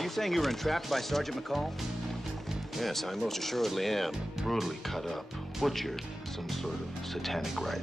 Are you saying you were entrapped by Sergeant McCall? Yes, I most assuredly am. Brutally cut up, butchered, some sort of satanic rite.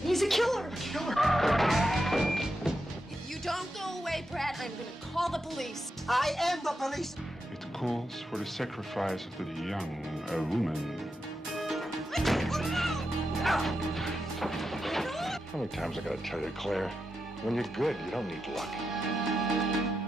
He's a killer. A killer? If you don't go away, Brad, I'm gonna call the police. I am the police. It calls for the sacrifice of the young a woman. How many times I gotta tell you, Claire? When you're good, you don't need luck.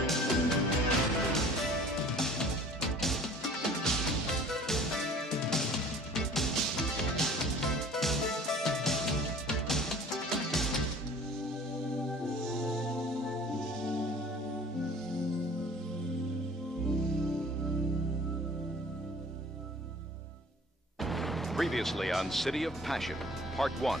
Previously on City of Passion, Part 1.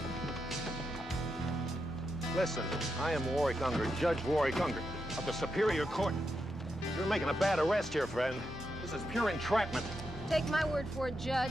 Listen, I am Warwick Unger, Judge Warwick Unger of the Superior Court. You're making a bad arrest here, friend. This is pure entrapment. Take my word for it, Judge.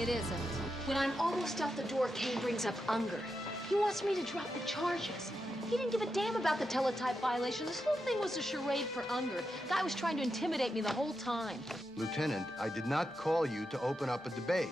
It isn't. When I'm almost out the door, Kane brings up Unger. He wants me to drop the charges. He didn't give a damn about the teletype violation. This whole thing was a charade for Unger. Guy was trying to intimidate me the whole time. Lieutenant, I did not call you to open up a debate.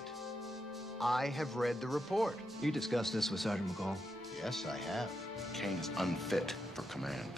I have read the report. You discussed this with Sergeant McCall? Yes, I have. Kane is unfit for command.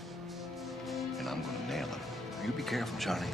And I'm gonna nail him. You be careful, Johnny.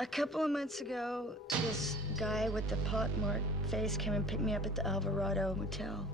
A couple of months ago, this guy with the pockmarked face came and picked me up at the Alvarado Motel.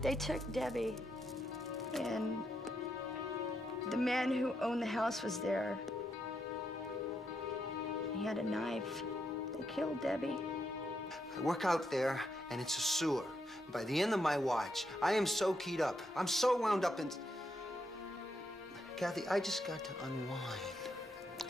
They took Debbie, and the man who owned the house was there. He had a knife. They killed Debbie. I work out there, and it's a sewer. By the end of my watch, I am so keyed up. I'm so wound up in. Kathy, I just got to unwind.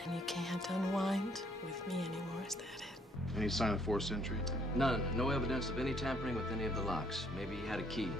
And you can't unwind with me anymore, is that it? Any sign of forced entry? None. No evidence of any tampering with any of the locks. Maybe he had a key.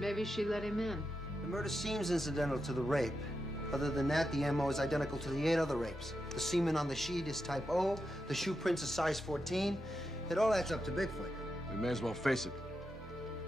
Maybe she let him in. The murder seems incidental to the rape. Other than that, the MO is identical to the eight other rapes. The semen on the sheet is type O, the shoe prints are size 14. It all adds up to Bigfoot. We may as well face it.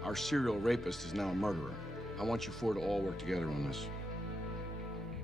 Our serial rapist is now a murderer. I want you four to all work together on this.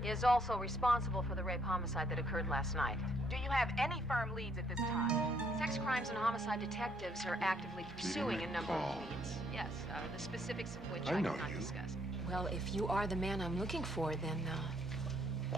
He is also responsible for the rape homicide that occurred last night. Do you have any firm leads at this time? Sex crimes and homicide detectives are actively pursuing a number of leads. Yes, uh, the specifics of which I I, know cannot you. discuss. Well, if you are the man I'm looking for, then, uh,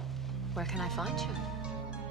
where can I find you?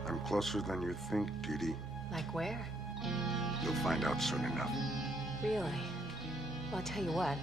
I'm closer than you think, Dee Dee. Like where? You'll find out soon enough. Really? Well, I'll tell you what,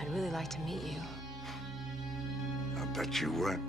I'd really like to meet you. I bet you would.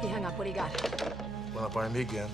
He hung up. What do you got? Run up on me again.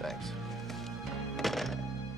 Thanks.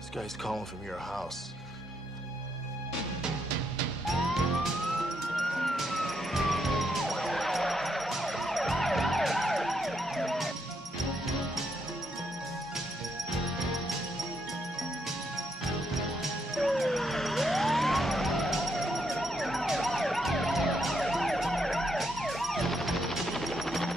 This guy's calling from your house.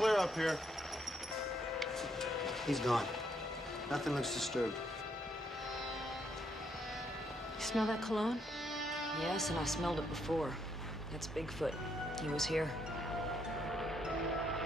Clear up here. He's gone. Nothing looks disturbed. You smell that cologne? Yes, and I smelled it before. That's Bigfoot. He was here.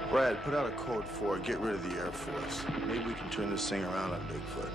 Brad, put out a code for it. Get rid of the Air Force. Maybe we can turn this thing around on Bigfoot.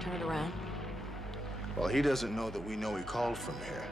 Turn it around. Well, he doesn't know that we know he called from here.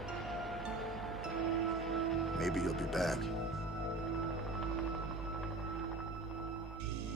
Maybe he'll be back.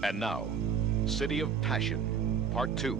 And now, City of Passion, Part 2.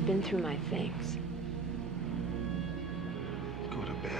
He's been through my things. Go to bed.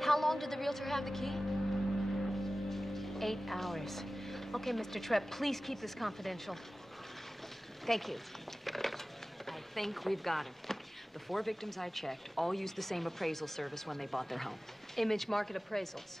How long did the realtor have the key? Eight hours. Okay, Mr. Trepp, please keep this confidential. Thank you. I think we've got him. The four victims I checked all used the same appraisal service when they bought their home. Image market appraisals.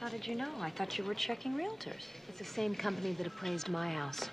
How did you know? I thought you were checking realtors. It's the same company that appraised my house.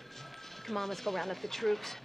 Come on, let's go round up the troops.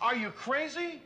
Are you crazy?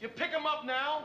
You pick him up now?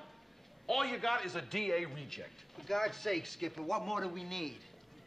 All you got is a DA reject. For God's sake, Skipper, what more do we need?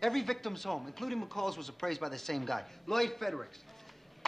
Every victim's home, including McCall's, was appraised by the same guy, Lloyd Fredericks.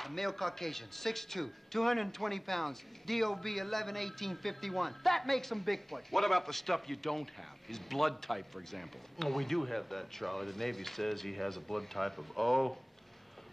A male Caucasian, 6'2", 220 pounds, DOB 111851. That makes him Bigfoot. What about the stuff you don't have? His blood type, for example. Well, we do have that, Charlie. The Navy says he has a blood type of O.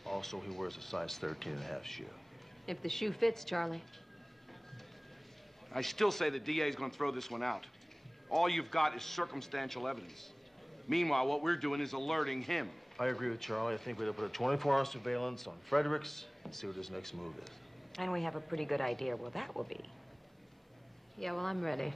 Also, he wears a size 13 and a half shoe. If the shoe fits, Charlie. I still say the DA's gonna throw this one out. All you've got is circumstantial evidence. Meanwhile, what we're doing is alerting him. I agree with Charlie. I think we'd to put a 24-hour surveillance on Fredericks and see what his next move is. And we have a pretty good idea where that will be. Yeah, well, I'm ready.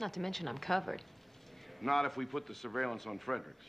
Not to mention I'm covered. Not if we put the surveillance on Fredericks.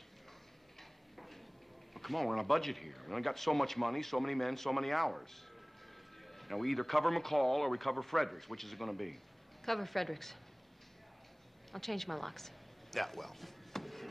Well, come on, we're on a budget here. We only got so much money, so many men, so many hours. Now, we either cover McCall or we cover Fredericks. Which is it gonna be? Cover Fredericks. I'll change my locks. Yeah, well.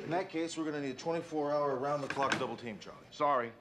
In that case, we're gonna need a 24-hour around-the-clock double team, Charlie. Sorry.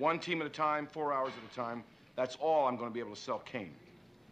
One team at a time, four hours at a time. That's all I'm gonna be able to sell Kane.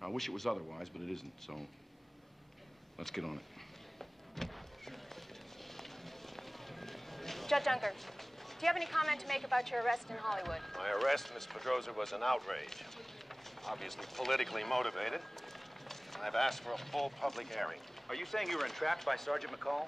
I wish it was otherwise, but it isn't, so let's get on it. Judge Unger, do you have any comment to make about your arrest in Hollywood? My arrest, Miss Pedrosa, was an outrage. Obviously politically motivated. I've asked for a full public hearing. Are you saying you were entrapped by Sergeant McCall?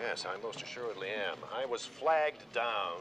Yes, I most assuredly am. I was flagged down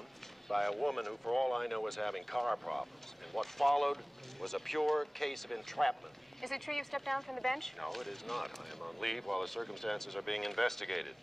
by a woman who, for all I know, was having car problems. And what followed was a pure case of entrapment. Is it true you stepped down from the bench? No, it is not. I am on leave while the circumstances are being investigated.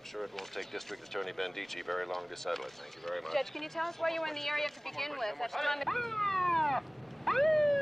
I'm sure it won't take District Attorney Bendici very long to settle it. Thank you very much. Judge, can you tell us why you were in the area to begin with? That's on the... Ah! Ah!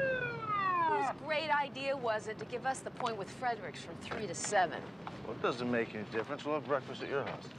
Whose great idea was it to give us the point with Fredericks from three to seven? Well, it doesn't make any difference. We'll have breakfast at your house.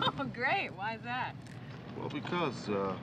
Oh, great. Why is that? Well, because, uh,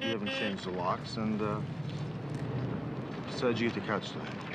you haven't changed the locks, and, uh, besides, you get to couch tonight.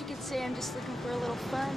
You could say I'm just looking for a little fun.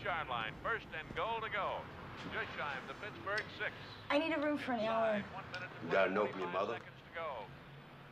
Six-yard line. First and goal to go. Just shy of the Pittsburgh six. I need a room for an hour. You got an opening, mother?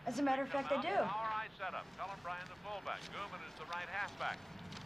As a matter of fact, I do. Power eye setup. Cullen Bryant the fullback. Gooman is the right halfback.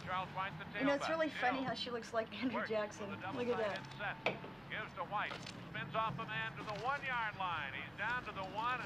Charles White the tailback. You know, it's really funny how she looks like Andrew Jackson. the double Look at that. end set. Gives to White. Spins off a man to the one-yard line. He's down to the one.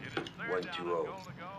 It is third One, two, and oh. to go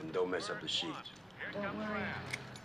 And don't mess up the sheet. Don't worry.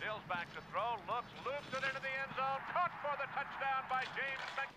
Dils back to throw. Looks, loops it into the end zone. Caught for the touchdown by James Mc...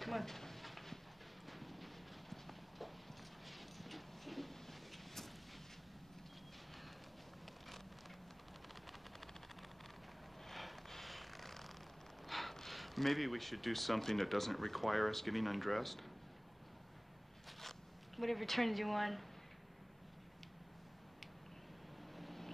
Come on. Maybe we should do something that doesn't require us getting undressed. Whatever turns you on.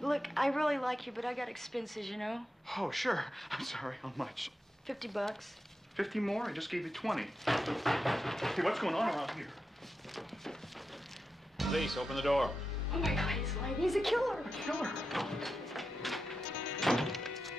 Look, I really like you, but I got expenses, you know? Oh, sure. I'm sorry. How much? 50 bucks. 50 more? I just gave you 20. Hey, what's going on around here? Police, open the door. Oh my god, he's lying. He's a killer. A killer?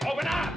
Open up!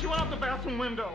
She went out the bathroom window.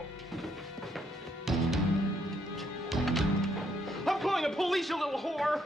I'm calling the police, you little whore!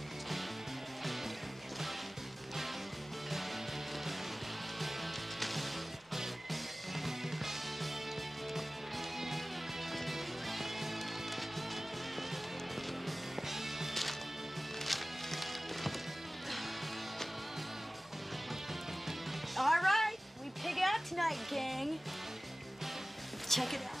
Check it out.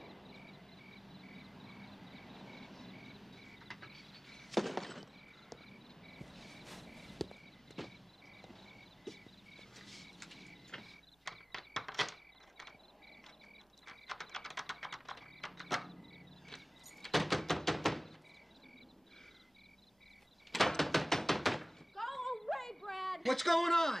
What's going on?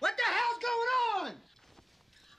What the hell's going on?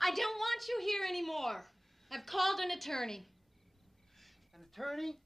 I don't want you here anymore. I've called an attorney. An attorney?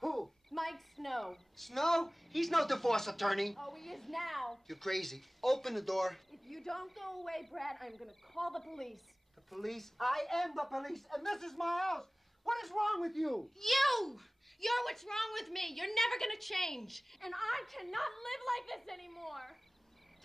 Who? Mike Snow. Snow? He's no divorce attorney. Oh, he is now. You're crazy. Open the door. If you don't go away, Brad, I'm gonna call the police. The police? I am the police, and this is my house. What is wrong with you? You! You're what's wrong with me. You're never gonna change. And I cannot live like this anymore.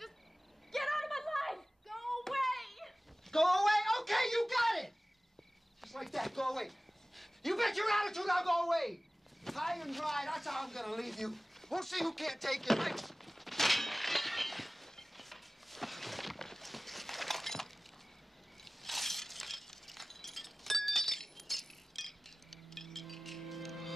Just get out of my life. Go away. Go away? Okay, you got it. Just like that, go away. You bet your attitude I'll go away. High and dry, that's how I'm gonna leave you. We'll see who can't take it.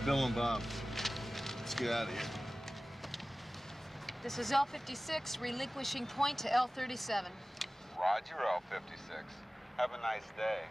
This is Bill and Bob. Let's get out of here. This is L56 relinquishing point to L37. Roger, L56. Have a nice day.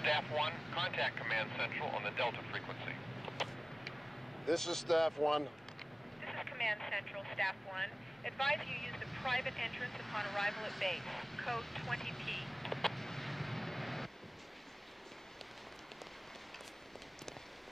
Staff 1, contact Command Central on the Delta frequency. This is Staff 1. This is Command Central, Staff 1. Advise you use the private entrance upon arrival at base. Code 20P.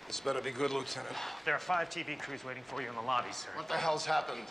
This better be good, Lieutenant. There are five TV crews waiting for you in the lobby, sir. What the hell's happened?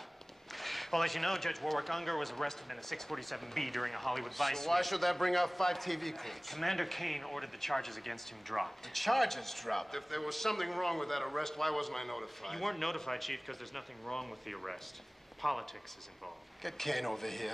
Well, as you know, Judge Warwick Unger was arrested in a 647B during a Hollywood Vice. So why should that bring out five TV crews? Commander Kane ordered the charges against him dropped. The charges dropped. If there was something wrong with that arrest, why wasn't I notified? You weren't notified, Chief, because there's nothing wrong with the arrest. Politics is involved. Get Kane over here.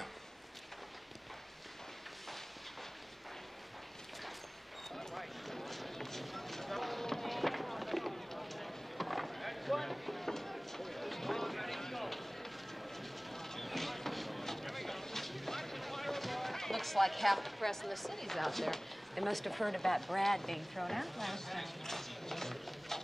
Looks like half the press in the city's out there. They must have heard about Brad being thrown out last night.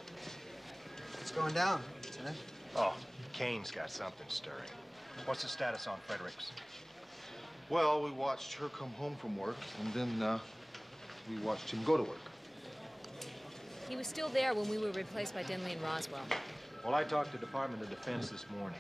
It's going down, Lieutenant. Oh, Kane's got something stirring. What's the status on Fredericks? Well, we watched her come home from work, and then uh, we watched him go to work. He was still there when we were replaced by Denley and Roswell. Well, I talked to Department of Defense this morning.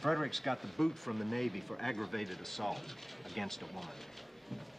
Fredericks got the boot from the Navy for aggravated assault against a woman.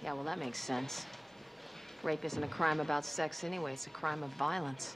Yeah, well, that makes sense. Rape isn't a crime about sex anyway, it's a crime of violence.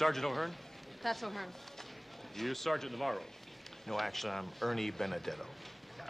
Sergeant O'Hearn? That's O'Hearn. You Sergeant Navarro. No, actually, I'm Ernie Benedetto.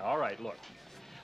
All right, look.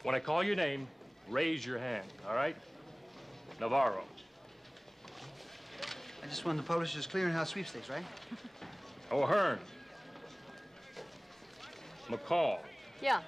When I call your name, raise your hand, all right? Navarro. I just won the Publishers Clearinghouse sweepstakes, right? O'Hearn. McCall. Yeah.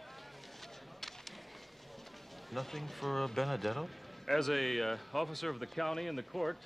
Nothing for uh, Benedetto? As a uh, officer of the county and the court,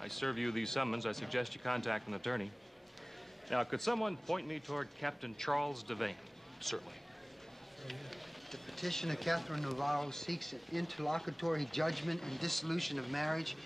I serve you these summons. I suggest you contact an attorney. Now, could someone point me toward Captain Charles Devane? Certainly. The petitioner, Catherine Navarro, seeks an interlocutory judgment and dissolution of marriage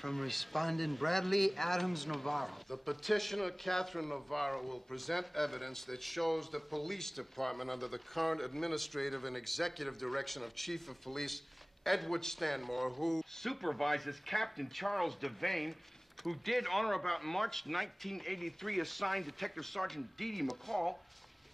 from respondent Bradley Adams Navarro. The petitioner, Catherine Navarro, will present evidence that shows the police department, under the current administrative and executive direction of Chief of Police Edward Stanmore, who supervises Captain Charles Devane, who did, on or about March 1983, assign Detective Sergeant Dee Dee McCall,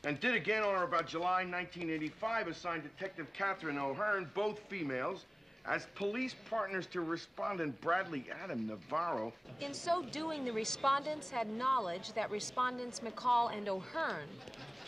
and did again on or about July 1985, assign Detective Catherine O'Hearn, both females, as police partners to respondent Bradley Adam Navarro. In so doing, the respondents had knowledge that respondents McCall and O'Hearn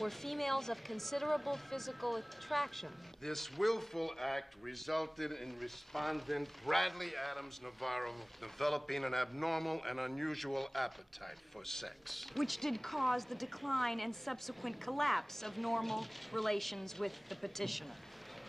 were females of considerable physical attraction. This willful act resulted in respondent Bradley Adams Navarro developing an abnormal and unusual appetite for sex. Which did cause the decline and subsequent collapse of normal relations with the petitioner.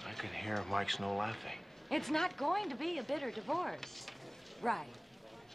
I can hear Mike Snow laughing. It's not going to be a bitter divorce. Right.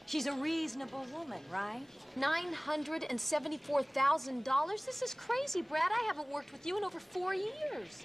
She's a reasonable woman, right? $974,000? This is crazy, Brad. I haven't worked with you in over four years.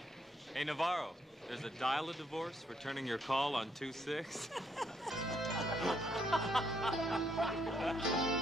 Hey, Navarro, there's a dial a divorce returning your call on 2 6.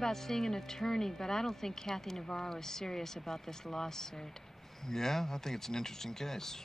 about seeing an attorney, but I don't think Kathy Navarro is serious about this lawsuit. Yeah, I think it's an interesting case.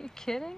You kidding?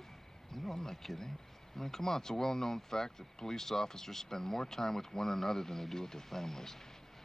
No, I'm not kidding. I mean, come on, it's a well-known fact that police officers spend more time with one another than they do with their families.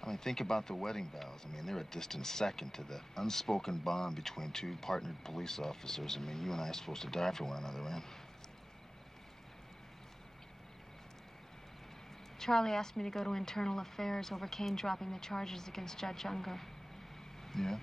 I mean, think about the wedding vows. I mean, they're a distant second to the unspoken bond between two partnered police officers. I mean, you and I are supposed to die for one another, man. Charlie asked me to go to internal affairs over Kane dropping the charges against Judge Unger. Yeah?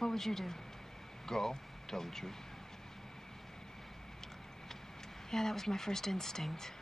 What would you do? Go. Tell the truth. Yeah, that was my first instinct.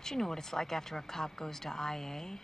But you know what it's like after a cop goes to IA.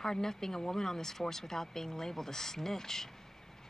Hard enough being a woman on this force without being labeled a snitch.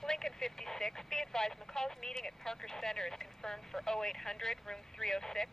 Lincoln 56, be advised McCall's meeting at Parker Center is confirmed for 0800, room 306.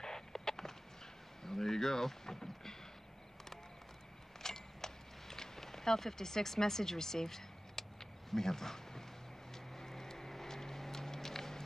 Well, there you go. L56 message received. Let me have that.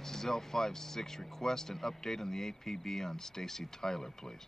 This is L56. Request an update on the APB on Stacy Tyler, please.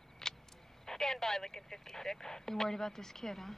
Stand by, Lincoln 56. You worried about this kid, huh?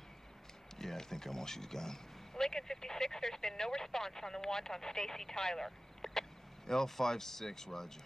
Yeah, I think I'm almost she's gone. Lincoln 56, there's been no response on the want on Stacy Tyler. L56, Roger.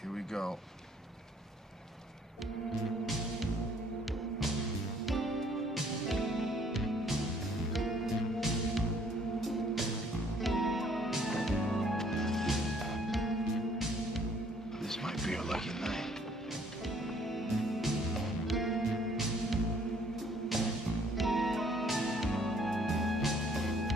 Here we go.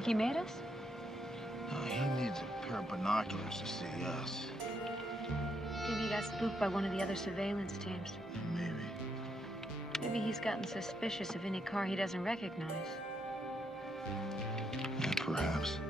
Think he made us? Uh, he needs a pair of binoculars to see us. Maybe he got spooked by one of the other surveillance teams. Maybe. Maybe he's gotten suspicious of any car he doesn't recognize. Yeah, perhaps.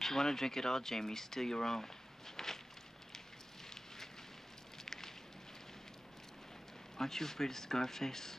If you want to drink it all, Jamie, still your own. Aren't you afraid of Scarface?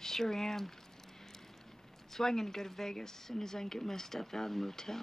Sure am. That's why I'm gonna go to Vegas as soon as I can get my stuff out of the motel.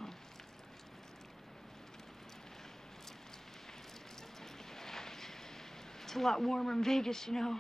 It's a lot warmer in Vegas, you know.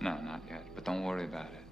No, not yet. But don't worry about it.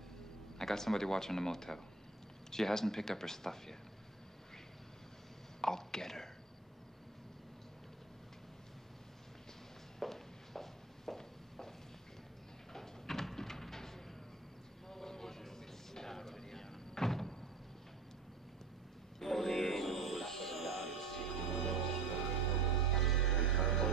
I got somebody watching the motel. She hasn't picked up her stuff yet. I'll get her.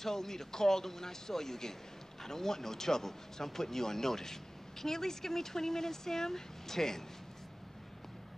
Told me to call them when I saw you again. I don't want no trouble, so I'm putting you on notice. Can you at least give me 20 minutes, Sam? Ten.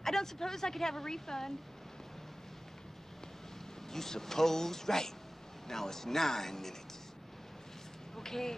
I don't suppose I could have a refund. You suppose right. Now it's nine minutes. Okay.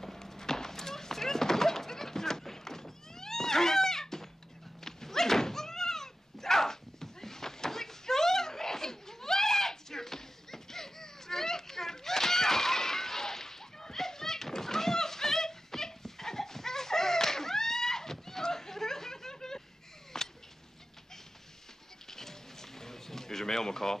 Mail, McCall.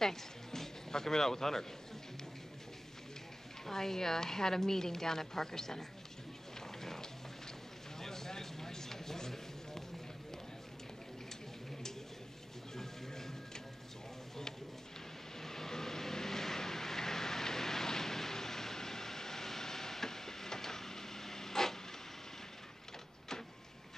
Thanks. How come you're not with Hunter? I uh, had a meeting down at Parker Center.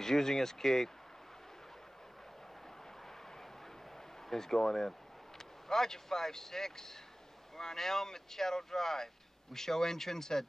He's using his key. He's going in. Roger, 5-6. We're on Elm at Shadow Drive. We show entrance at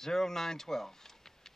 0912.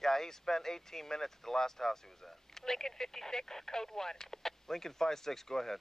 Yeah, he spent 18 minutes at the last house he was at. Lincoln 56, code 1. Lincoln 5-6, go ahead.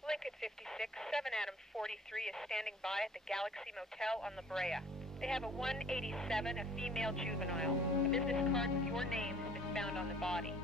Lincoln 56, 7 Adam 43 is standing by at the Galaxy Motel on La Brea. They have a 187, a female juvenile. A business card with your name has been found on the body.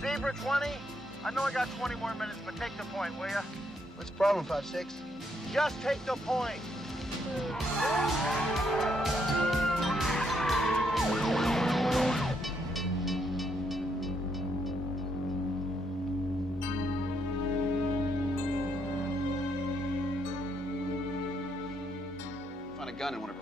Zebra 20, I know I got 20 more minutes, but take the point, will ya? What's the problem, 5-6? Just take the point.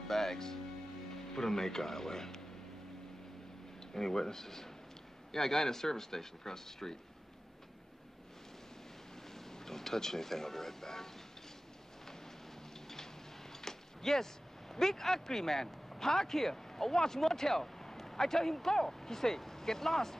Bags. Put a make eye away. Any witnesses? Yeah, a guy in a service station across the street. Don't touch anything, I'll be right back. Yes, big ugly man. Park here or watch motel. I tell him go. He say, get lost.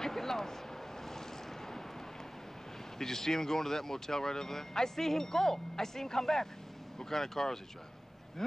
I get lost. Did you see him go into that motel right over there? I see him go. I see him come back. What kind of car was he driving?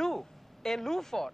Lou, a Lou Ford.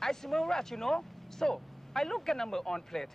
I smell rat, you know? So, I look at number on plate.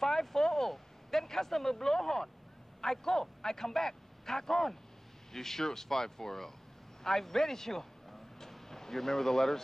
540. Then customer blow horn. I go, I come back. Car on. You sure it was 540? I'm very sure. You remember the letters?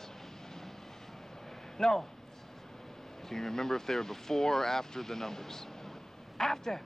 No, Can you remember if they were before or after the numbers? after.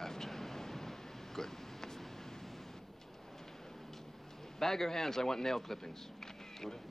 After. Good. Bag your hands, I want nail clippings.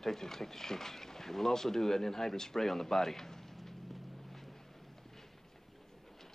Take the, take the sheets. And we'll also do an anhydrous spray on the body.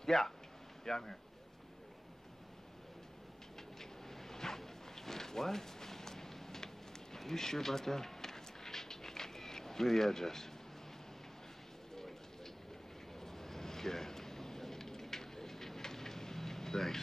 Yeah. Yeah, I'm here. What? Are you sure about that? Give me the address. Okay. Thanks.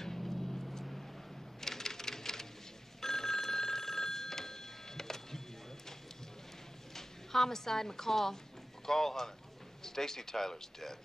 Homicide, McCall. McCall Hunter. Stacy Tyler's dead.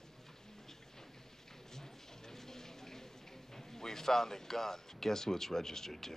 We found a gun. Guess who it's registered to?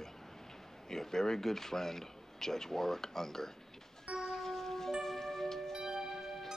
Your very good friend, Judge Warwick Unger.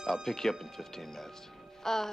I'll pick you up in 15 minutes. Uh,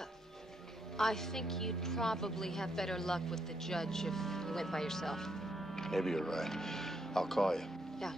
I think you'd probably have better luck with the judge if you went by yourself. Maybe you're right. I'll call you. Yeah.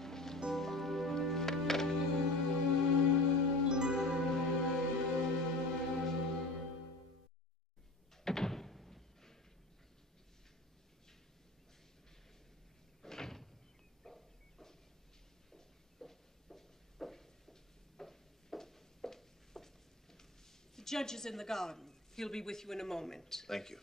Judge is in the garden. He'll be with you in a moment. Thank you.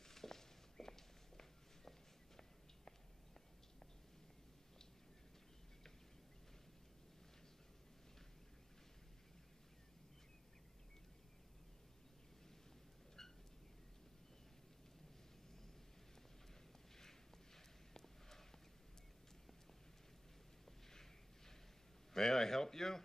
May I help you?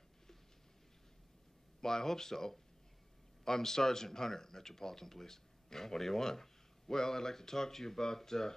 Well, I hope so. I'm Sergeant Hunter, Metropolitan Police. Well, what do you want? Well, I'd like to talk to you about uh,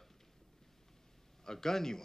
a gun you own.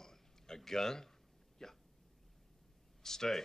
A gun? Yeah. Stay.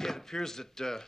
Yeah, it appears that uh,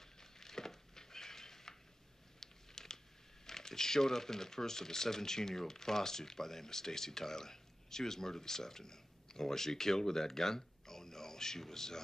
it showed up in the purse of a 17-year-old prostitute by the name of Stacy Tyler. She was murdered this afternoon. Oh, was she killed with that gun? Oh, no. She was, uh,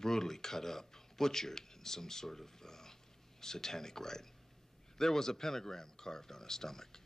brutally cut up, butchered in some sort of, uh, satanic rite. There was a pentagram carved on her stomach.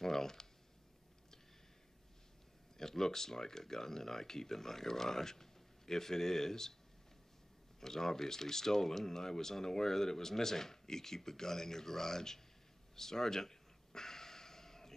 Well, it looks like a gun that I keep in my garage. If it is, it was obviously stolen, and I was unaware that it was missing. You keep a gun in your garage? Sergeant,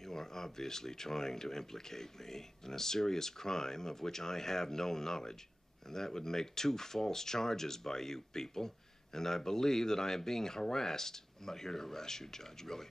you are obviously trying to implicate me in a serious crime of which I have no knowledge. And that would make two false charges by you people. And I believe that I am being harassed. I'm not here to harass you, Judge, really.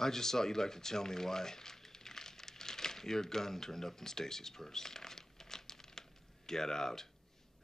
I just thought you'd like to tell me why your gun turned up in Stacy's purse. Get out.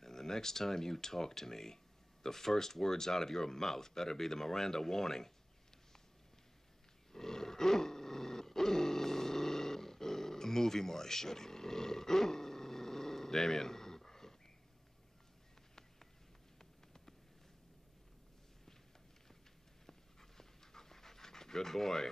And the next time you talk to me, the first words out of your mouth better be the Miranda warning. Movie more I shoot him. Damien. Good boy.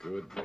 Good boy.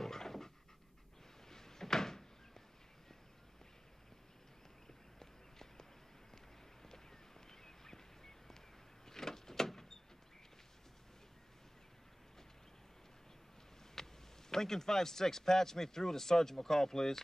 Lincoln 5-6, patch me through to Sergeant McCall, please.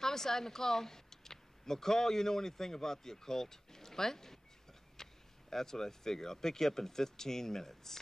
Homicide, McCall. McCall, you know anything about the occult? What? That's what I figured. I'll pick you up in 15 minutes.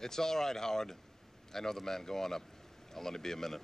It's all right, Howard. I know the man. Go on up. I'll only be a minute.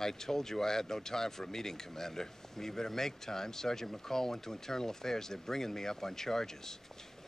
I told you I had no time for a meeting, Commander. Well, you better make time. Sergeant McCall went to Internal Affairs. They're bringing me up on charges.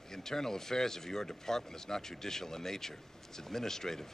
The internal affairs of your department is not judicial in nature. It's administrative.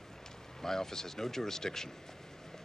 My office has no jurisdiction.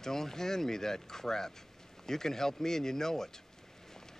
Don't hand me that crap. You can help me, and you know it.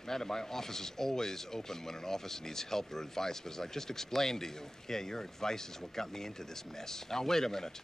Commander, my office is always open when an officer needs help or advice, but as I just explained to you... Yeah, your advice is what got me into this mess. Now, wait a minute.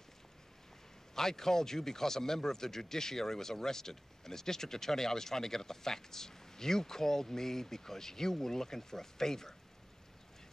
I called you because a member of the judiciary was arrested. And as district attorney, I was trying to get at the facts. You called me because you were looking for a favor.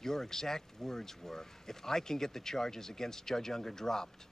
Your exact words were, if I can get the charges against Judge Unger dropped,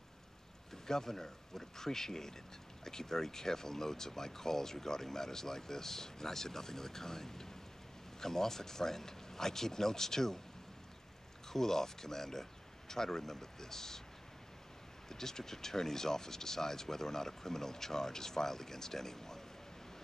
the governor would appreciate it. I keep very careful notes of my calls regarding matters like this, and I said nothing of the kind. Come off it, friend. I keep notes too. Cool off, Commander. Try to remember this. The district attorney's office decides whether or not a criminal charge is filed against anyone.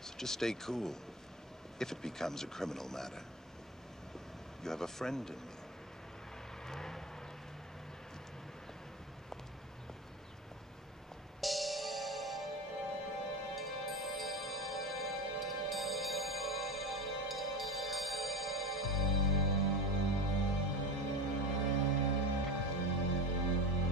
So just stay cool. If it becomes a criminal matter, you have a friend in me.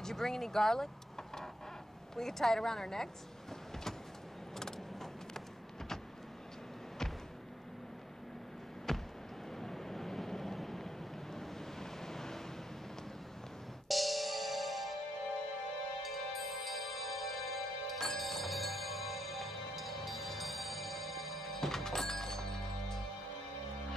Did you bring any garlic? We could tie it around our necks.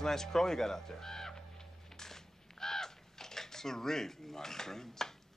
That's a nice crow you got out there. It's a raven, my friend.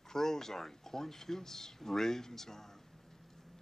Crows are in cornfields, ravens are.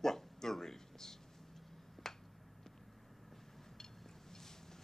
Well, they're ravens.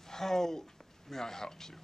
How may I help you?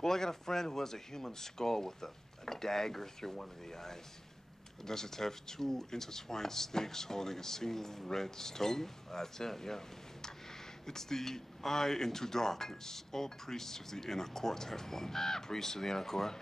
Well, I got a friend who has a human skull with a, a dagger through one of the eyes. Does it have two intertwined snakes holding a single red stone? That's it, yeah. It's the eye into darkness. All priests of the inner court have one. Priests of the inner court?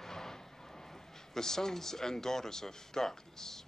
The sons and daughters of darkness.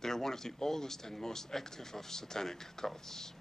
They are one of the oldest and most active of satanic cults.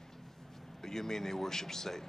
You mean they worship Satan?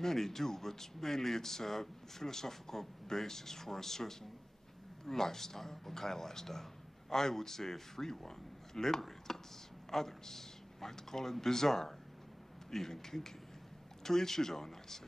Many do, but mainly it's a philosophical basis for a certain lifestyle. What kind of lifestyle? I would say a free one, liberated. Others might call it bizarre, even kinky. To each his own, I say.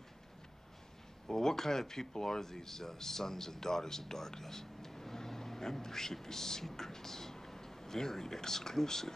Well, what kind of people are these uh, sons and daughters of darkness? Membership is secret, very exclusive.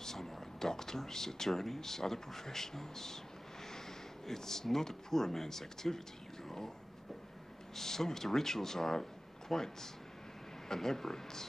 Some are doctors, attorneys, other professionals. It's not a poor man's activity, you know. Some of the rituals are quite elaborate.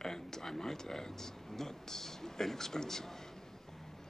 And I might add, not inexpensive.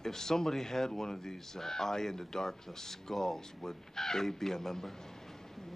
If somebody had one of these uh, eye into darkness skulls, would they be a member?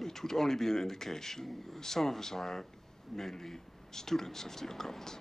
It would only be an indication. Some of us are mainly students of the occult.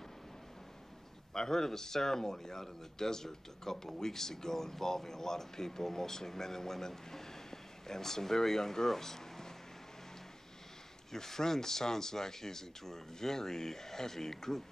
I heard of a ceremony out in the desert a couple of weeks ago involving a lot of people, mostly men and women, and some very young girls. Your friend sounds like he's into a very heavy group.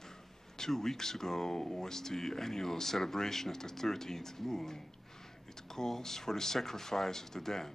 Two weeks ago was the annual celebration of the 13th moon. It calls for the sacrifice of the damned.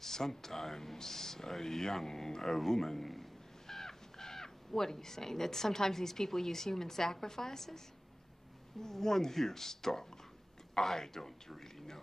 Sometimes a young a woman. What are you saying? That sometimes these people use human sacrifices? One hears talk. I don't really know.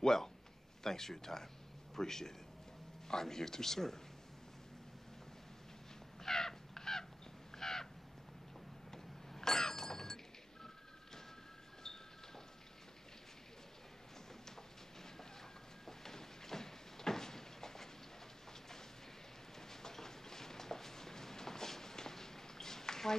Well, thanks for your time. Appreciate it. I'm here to serve.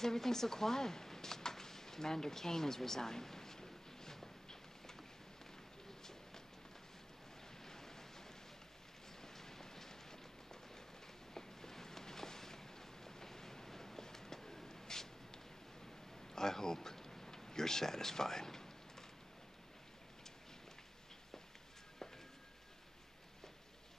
Is everything so quiet? Commander Kane has resigned.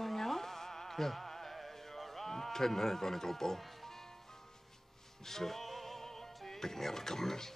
Going out? Yeah. Ted and I are going to go bowl. He's uh, picking me up in a couple minutes.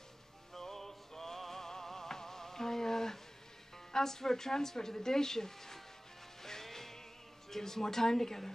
I, uh, asked for a transfer to the day shift. Give us more time together.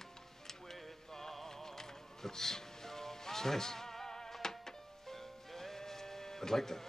That's, that's nice. I'd like that.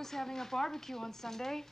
ER having a barbecue on Sunday.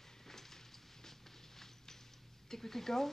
Think we could go?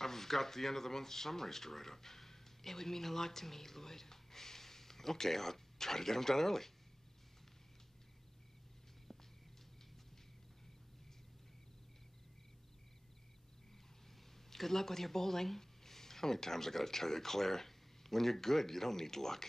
I've got the end of the month summaries to write up. It would mean a lot to me, Lloyd. Okay, I'll try to get them done early. Good luck with your bowling. How many times I gotta tell you, Claire? When you're good, you don't need luck.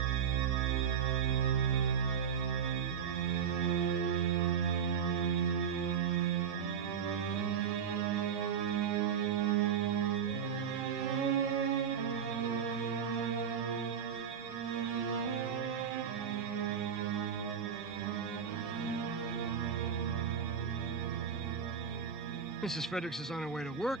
Mrs. Fredericks is on her way to work.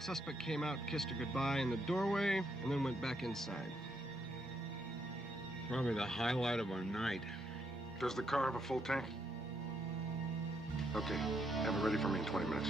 Suspect came out, kissed her goodbye in the doorway, and then went back inside. Probably the highlight of our night. Does the car have a full tank? Okay, have it ready for me in 20 minutes.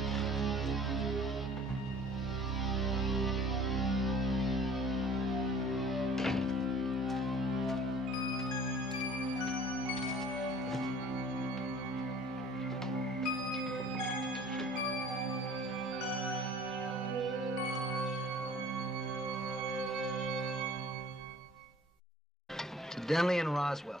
Roswell,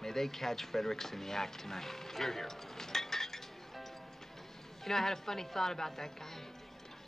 may they catch Fredericks in the act tonight. Here, here. You know, I had a funny thought about that guy.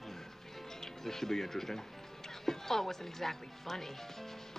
Hmm. This should be interesting. Well, it wasn't exactly funny.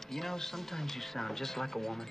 You know, sometimes you sound just like a woman.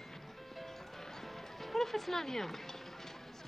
What if it's not him?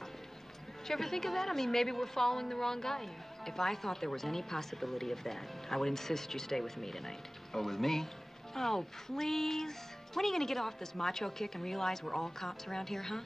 Did you ever think of that? I mean, maybe we're following the wrong guy here. If I thought there was any possibility of that, I would insist you stay with me tonight. Oh, with me? Oh, please. When are you gonna get off this macho kick and realize we're all cops around here, huh?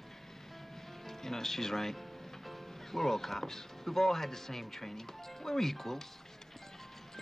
You know, she's right. We're all cops. We've all had the same training. We're equals.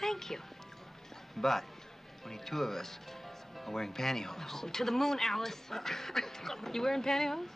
Thank you. But only two of us are wearing pantyhose. Oh, to the moon, Alice. You wearing pantyhose?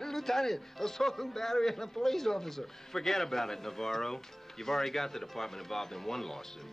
Lieutenant, assault battery and a police officer. Forget about it, Navarro. You've already got the department involved in one lawsuit.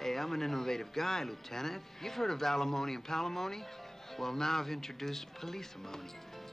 Hey, I'm an innovative guy, Lieutenant. You've heard of alimony and palimony? Well, now I've introduced police-amony.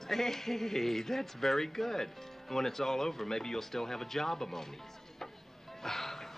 Hey, that's very good. When it's all over, maybe you'll still have a job among me.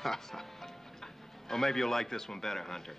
or maybe you'll like this one better, Hunter.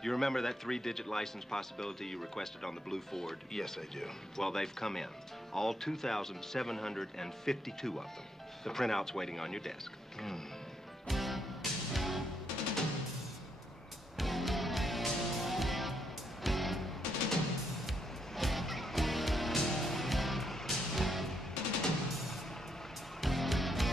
Do you remember that three-digit license possibility you requested on the blue Ford? Yes, I do. Well, they've come in. All 2,752 of them. The printout's waiting on your desk. Good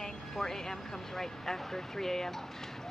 gang. 4 a.m. comes right after 3 a.m.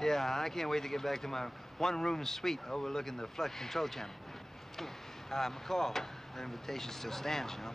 Yeah, I can't wait to get back to my one-room suite overlooking the flood control channel. Uh, McCall, that invitation still stands, you know?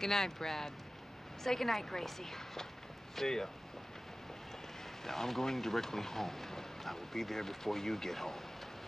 Good night, Brad. Say good night, Gracie. See ya. Now, I'm going directly home. I will be there before you get home.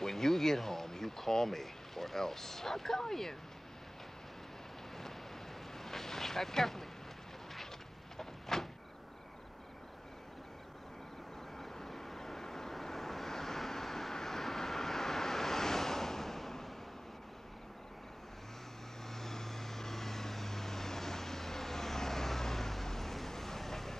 When you get home, you call me, or else. I'll call you. Drive carefully.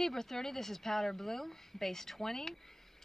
Zebra 30, this is powder blue. Base 20.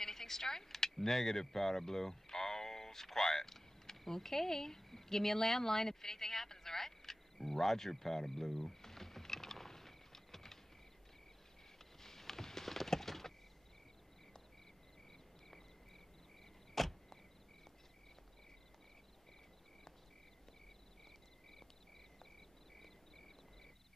Anything stirring? Negative, Powder Blue. All's quiet. Okay. Give me a landline if anything happens, all right? Roger, Powder Blue.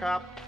Cop.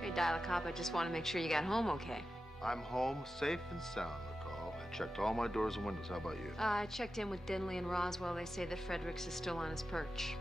Hey, dial a cop. I just want to make sure you got home okay. I'm home safe and sound, McCall. I checked all my doors and windows. How about you? Uh, I checked in with Denley and Roswell. They say that Fredericks is still on his perch.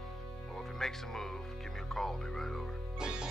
Well, if he makes a move, give me a call. I'll be right over.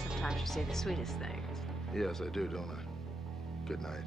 Sometimes you say the sweetest things. Yes, I do, don't I? Good night.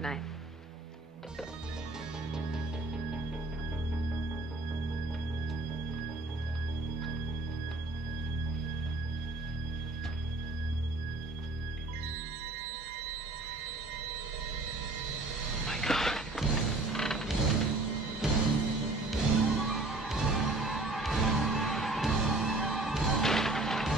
Night.